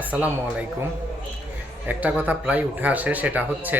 আসসালামু আলাইকুম। একটা কথা প্রায় উঠে আসে, সেটা হচ্ছে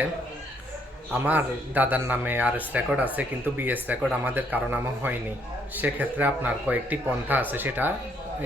আমার দাদার নামে আর এস রেকর্ড আছে, কিন্তু বিএস রেকর্ড আমাদের কারও নামে হয়নি। সেক্ষেত্রে আপনার কয়েকটি পন্থা আছে সেটা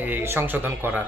এই সংশোধন করার।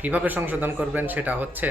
কীভাবে সংশোধন করবেন সেটা হচ্ছে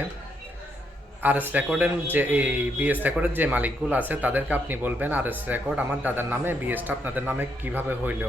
আর এস রেকর্ডের যে এই বিএস রেকর্ডের যে মালিকগুলো আছে, তাদেরকে আপনি বলবেন আর এস রেকর্ড আমার দাদার নামে বিএসটা আপনাদের নামে কীভাবে হইল?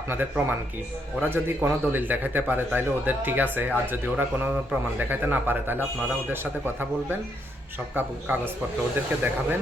আপনাদের প্রমাণ কি? ওরা যদি কোনো দলিল দেখাইতে পারে তাহলে ওদের ঠিক আছে। আর যদি ওরা কোনো প্রমাণ দেখাইতে না পারে তাহলে আপনারা ওদের সাথে কথা বলবেন, সব কাগজপত্র ওদেরকে দেখাবেন।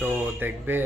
তো দেখবে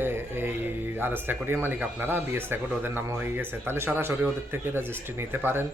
এই আর এস রেকর্ডের মালিক আপনারা, বিএস রেকর্ড ওদের নাম হয়ে গেছে। তাহলে সরাসরি ওদের থেকে রেজিস্ট্রি নিতে পারেন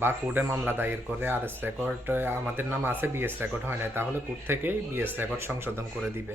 বা কোর্টে মামলা দায়ের করে আর এস রেকর্ড আমাদের নাম আছে, বিএস রেকর্ড হয় না তাহলে কোর্ট থেকেই বিএস রেকর্ড সংশোধন করে দিবে।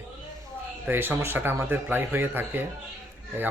তো এই সমস্যাটা আমাদের প্রায় হয়ে থাকে।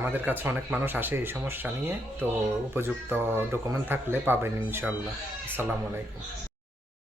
আমাদের কাছে অনেক মানুষ আসে এই সমস্যা নিয়ে, তো উপযুক্ত ডকুমেন্ট থাকলে পাবেন ইনশাল্লাহ আসসালামু আলাইকুম।